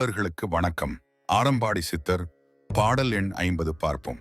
அவர்களுக்கு வணக்கம். ஆரம்பாடி சித்தர் பாடல் எண் ஐம்பது பார்ப்போம்.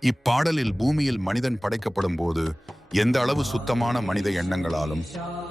இப்பாடலில் பூமியில் மனிதன் படைக்கப்படும் போது எந்த அளவு சுத்தமான மனித எண்ணங்களாலும்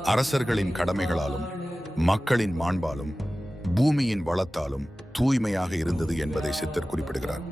அரசர்களின் கடமைகளாலும் மக்களின் மாண்பாலும் பூமியின் வளத்தாலும் தூய்மையாக இருந்தது என்பதை சித்தர் குறிப்பிடுகிறார்.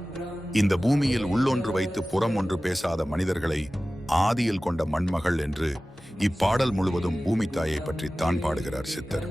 இந்த பூமியில் உள்ளொன்று வைத்து புறம் ஒன்று பேசாத மனிதர்களை ஆதியில் கொண்ட மண்மகள் என்று இப்பாடல் முழுவதும் பூமி தாயை பற்றி தான் பாடுகிறார் சித்தர்.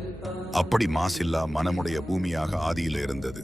அப்படி மாசில்லா மனமுடைய பூமியாக ஆதியில் இருந்தது.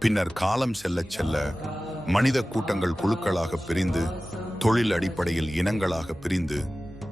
பின்னர் காலம் செல்ல செல்ல மனித கூட்டங்கள் குழுக்களாக பிரிந்து தொழில் அடிப்படையில் இனங்களாக பிரிந்து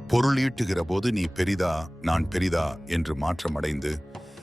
பொருள் ஈட்டுகிற போது நீ பெரிதா நான் பெரிதா என்று மாற்றமடைந்து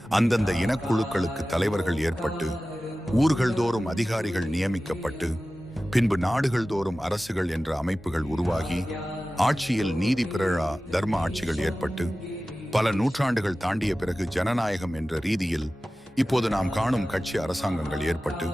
அந்தந்த இனக்குழுக்களுக்கு தலைவர்கள் ஏற்பட்டு ஊர்கள் தோறும் அதிகாரிகள் நியமிக்கப்பட்டு பின்பு நாடுகள் தோறும் அரசுகள் என்ற அமைப்புகள் உருவாகி ஆட்சியில் நீதி பிறழா தர்ம ஆட்சிகள் ஏற்பட்டு பல நூற்றாண்டுகள் தாண்டிய பிறகு ஜனநாயகம் என்ற ரீதியில் இப்போது நாம் காணும் கட்சி அரசாங்கங்கள் ஏற்பட்டு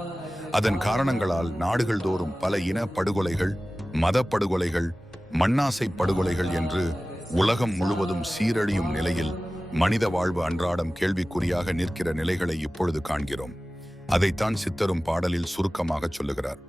அதன் காரணங்களால் நாடுகள் தோறும் பல இன படுகொலைகள் மத படுகொலைகள் மண்ணாசை படுகொலைகள் என்று உலகம் முழுவதும் சீரழியும் நிலையில் மனித வாழ்வு அன்றாடம் கேள்விக்குறியாக நிற்கிற நிலைகளை இப்பொழுது காண்கிறோம். அதைத்தான் சித்தரும் பாடலில் சுருக்கமாக சொல்லுகிறார்.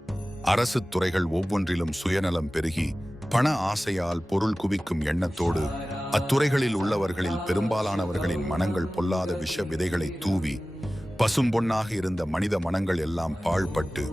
அரசு துறைகள் ஒவ்வொன்றிலும் சுயநலம் பெருகி பண ஆசையால் பொருள் குவிக்கும் எண்ணத்தோடு அத்துறைகளில் உள்ளவர்களில் பெரும்பாலானவர்களின் மனங்கள் பொல்லாத விஷ விதைகளை தூவி பசும்பொன்னாக இருந்த மனித மனங்கள் எல்லாம் பாழ்பட்டு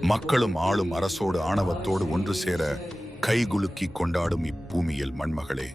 மக்களும் ஆளும் அரசோடு ஆணவத்தோடு ஒன்று சேர கைகுலுக்கி கொண்டாடும் இப்பூமியில் மண்மகளே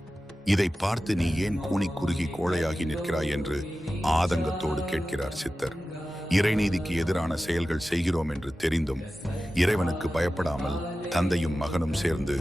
இதை பார்த்து நீ ஏன் கூனி குறுகி கோழையாகி நிற்கிறாய் என்று ஆதங்கத்தோடு கேட்கிறார் சித்தர். இறைநீதிக்கு எதிரான செயல்கள் செய்கிறோம் என்று தெரிந்தும் இறைவனுக்கு பயப்படாமல் தந்தையும் மகனும் சேர்ந்து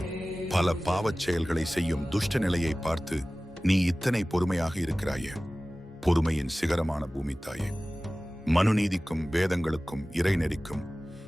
பல பாவச் செயல்களை செய்யும் துஷ்ட நிலையை பார்த்து நீ இத்தனை பொறுமையாக இருக்கிறாயே. பொறுமையின் சிகரமான பூமி தாயே. மனுநீதிக்கும் வேதங்களுக்கும் இறைநெறிக்கும்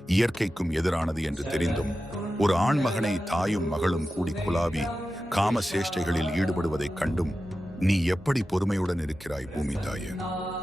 இயற்கைக்கும் எதிரானது என்று தெரிந்தும் ஒரு ஆண்மகனை தாயும் மகளும் கூடி குலாவி காம சேஷ்டைகளில் ஈடுபடுவதைக் கண்டும் நீ எப்படி பொறுமையுடன் இருக்கிறாய் பூமி தாயே?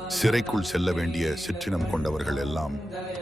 சிறைக்குள் செல்ல வேண்டிய சிற்றினம் கொண்டவர்கள் எல்லாம்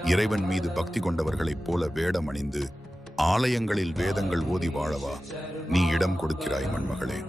இறைவன் மீது பக்தி கொண்டவர்களைப் போல வேடம் அணிந்து ஆலயங்களில் வேதங்கள் ஓதி வாழவா? நீ இடம் கொடுக்கிறாய் மண்மகளே.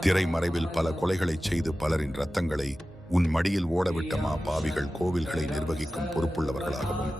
திரைமறைவில் பல கொலைகளை செய்து பலரின் ரத்தங்களை உன் மடியில் ஓடவிட்டமா பாவிகள் கோவில்களை நிர்வகிக்கும் பொறுப்புள்ளவர்களாகவும்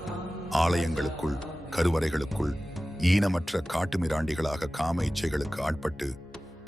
ஆலயங்களுக்குள் கருவறைகளுக்குள் ஈனமற்ற காட்டுமிராண்டிகளாக காம இச்சைகளுக்கு ஆட்பட்டு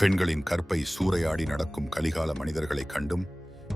பெண்களின் கற்பை சூறையாடி நடக்கும் கலிகால மனிதர்களை கண்டும்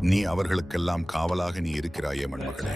நீ அவர்களுக்கெல்லாம் காவலாக நீ இருக்கிறாயே மண்மகளே.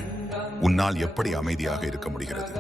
உன்னால் எப்படி அமைதியாக இருக்க முடிகிறது?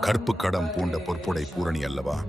கற்பு கடம் பூண்ட பொற்புடை பூரணி அல்லவா?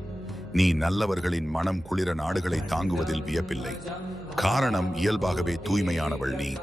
நீ நல்லவர்களின் மனம் குளிர நாடுகளை தாங்குவதில் வியப்பில்லை. காரணம் இயல்பாகவே தூய்மையானவள் நீ.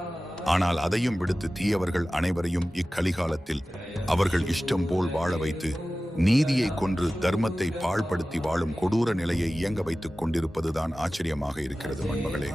ஆனால் அதையும் விடுத்து தீயவர்கள் அனைவரையும் இக்கலிகாலத்தில் அவர்கள் இஷ்டம் போல் வாழ வைத்து நீதியை கொன்று தர்மத்தை பாழ்படுத்தி வாழும் கொடூர நிலையை இயங்க வைத்துக் கொண்டிருப்பதுதான் ஆச்சரியமாக இருக்கிறது மண்மகளே.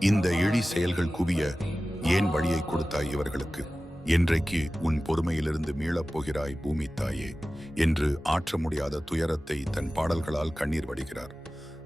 இந்த இழி செயல்கள் குவிய ஏன் வழியை கொடுத்தாய் இவர்களுக்கு? என்றைக்கு உன் பொறுமையிலிருந்து மீளப் போகிறாய் பூமி தாயே என்று ஆற்ற முடியாத துயரத்தை தன் பாடல்களால் கண்ணீர் வடிகிறார்.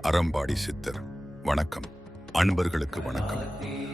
அறம்பாடி சித்தர் வணக்கம். அன்பர்களுக்கு வணக்கம்.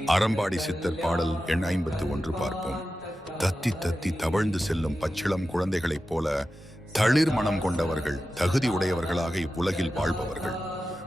அறம்பாடி சித்தர் பாடல் எண் ஐம்பத்து ஒன்று பார்ப்போம். தத்தி தத்தி தவழ்ந்து செல்லும் பச்சிளம் குழந்தைகளைப் போல தளிர் மனம் கொண்டவர்கள் தகுதி உடையவர்களாக இவ்வுலகில் வாழ்பவர்கள்.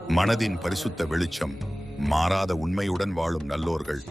மனதின் பரிசுத்த வெளிச்சம் மாறாத உண்மையுடன் வாழும் நல்லோர்கள்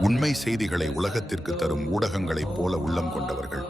உண்மை செய்திகளை உலகத்திற்கு தரும் ஊடகங்களைப் போல உள்ளம் கொண்டவர்கள்.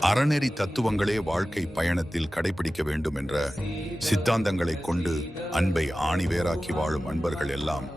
அறநெறி தத்துவங்களே வாழ்க்கை பயணத்தில் கடைபிடிக்க வேண்டும் என்ற சித்தாந்தங்களை கொண்டு அன்பை ஆணிவேராக்கி வாழும் அன்பர்கள் எல்லாம்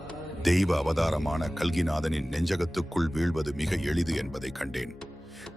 தெய்வ அவதாரமான கல்கிநாதனின் நெஞ்சகத்துக்குள் வீழ்வது மிக எளிது என்பதை கண்டேன்.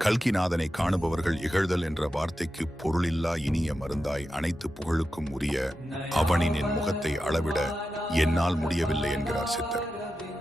கல்கிநாதனை காணுபவர்கள் இகழ்தல் என்ற வார்த்தைக்கு பொருளில்லா இனிய மருந்தாய் அனைத்து புகழுக்கும் உரிய அவனின் என் முகத்தை அளவிட என்னால் முடியவில்லை என்கிறார் சித்தர்.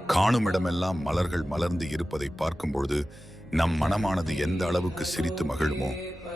காணும் இடமெல்லாம் மலர்கள் மலர்ந்து இருப்பதை பார்க்கும் பொழுது நம் மனமானது எந்த அளவுக்கு சிரித்து மகிழுமோ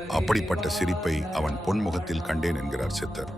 அப்படிப்பட்ட சிரிப்பை அவன் பொன்முகத்தில் கண்டேன் என்கிறார் சித்தர்.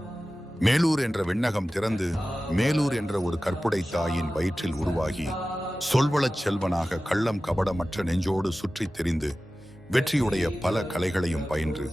மேலூர் என்ற விண்ணகம் திறந்து மேலூர் என்ற ஒரு கற்புடை தாயின் வயிற்றில் உருவாகி சொல்வளச் செல்வனாக கள்ளம் கபடமற்ற நெஞ்சோடு சுற்றித் தெரிந்து வெற்றியுடைய பல கலைகளையும் பயின்று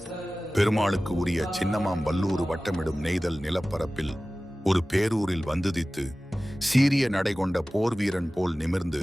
பெருமாளுக்கு உரிய சின்னமாம் வல்லூர் வட்டமிடும் நெய்தல் நிலப்பரப்பில் ஒரு பேரூரில் வந்துதித்து சீரிய நடை கொண்ட போர் வீரன் போல் நிமிர்ந்து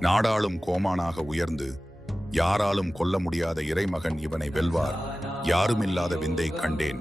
நாடாளும் கோமானாக உயர்ந்து யாராலும் கொல்ல முடியாத இறைமகன் இவனை வெல்வார். யாருமில்லாத விந்தை கண்டேன்.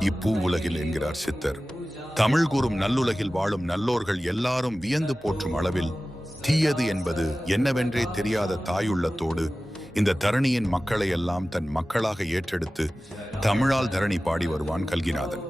இப்பூ உலகில் என்கிறார் சித்தர். தமிழ் கூறும் நல்லுலகில் வாழும் நல்லோர்கள் எல்லாரும் வியந்து போற்றும் அளவில் தீயது என்பது என்னவென்றே தெரியாத தாயுள்ளத்தோடு இந்த தரணியின் மக்களை எல்லாம் தன் மக்களாக ஏற்றெடுத்து தமிழால் தரணி பாடி வருவான் கல்கிநாதன்.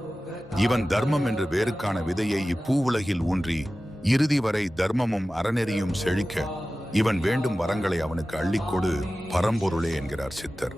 இவன் தர்மம் என்று வேறுக்கான விதையை இப்பூவுலகில் ஊன்றி இறுதி வரை தர்மமும் அறநெறியும் செழிக்க இவன் வேண்டும் வரங்களை அவனுக்கு அள்ளிக்கொடு பரம்பொருளே என்கிறார் சித்தர்.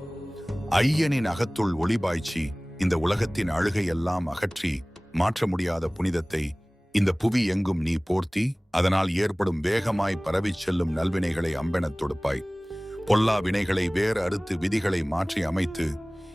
ஐயனின் அகத்துள் ஒளிபாய்ச்சி இந்த உலகத்தின் அழுகையெல்லாம் அகற்றி மாற்ற முடியாத புனிதத்தை இந்த புவி எங்கும் நீ போர்த்தி அதனால் ஏற்படும் வேகமாய் பரவிச் செல்லும் நல்வினைகளை அம்பெனத் தொடுப்பாய். பொல்லா வினைகளை வேறு அறுத்து விதிகளை மாற்றி அமைத்து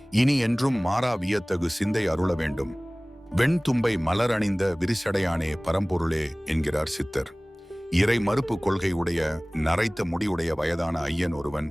இனி என்றும் மாறா வியத்தகு சிந்தை அருள வேண்டும். வெண்தும்பை மலர் அணிந்த விரிசடையானே பரம்பொருளே என்கிறார் சித்தர். இறை மறுப்பு கொள்கை உடைய நரைத்த முடியுடைய வயதான ஐயன் ஒருவன்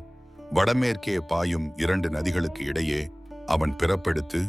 வடமேற்கே பாயும் இரண்டு நதிகளுக்கு இடையே அவன் பிறப்பெடுத்து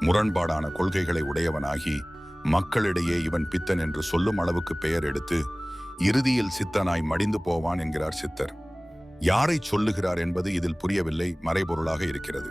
முரண்பாடான கொள்கைகளை உடையவனாகி மக்களிடையே இவன் பித்தன் என்று சொல்லும் அளவுக்கு பெயர் எடுத்து இறுதியில் சித்தனாய் மடிந்து போவான் என்கிறார் சித்தர். யாரை சொல்லுகிறார் என்பது இதில் புரியவில்லை மறைபொருளாக இருக்கிறது.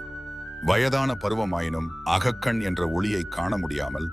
வயதான பருவமாயினும் அகக்கண் என்ற ஒளியை காண முடியாமல்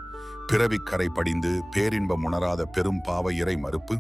பிறவிக்கரை படிந்து பேரின்பம் உணராத பெரும் பாவ இறை மறுப்பு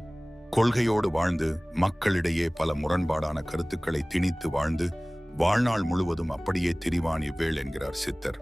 கொள்கையோடு வாழ்ந்து மக்களிடையே பல முரண்பாடான கருத்துக்களை திணித்து வாழ்ந்து வாழ்நாள் முழுவதும் அப்படியே திரிவான் இவ்வேள் என்கிறார் சித்தர்.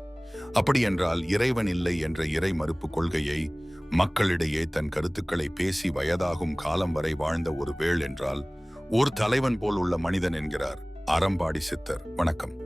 அப்படியென்றால் இறைவன் இல்லை என்ற இறை மறுப்பு கொள்கையை மக்களிடையே தன் கருத்துக்களை பேசி வயதாகும் காலம் வரை வாழ்ந்த ஒரு வேள் என்றால் ஒரு தலைவன் போல் உள்ள மனிதன் என்கிறார். அறம்பாடி சித்தர். வணக்கம்.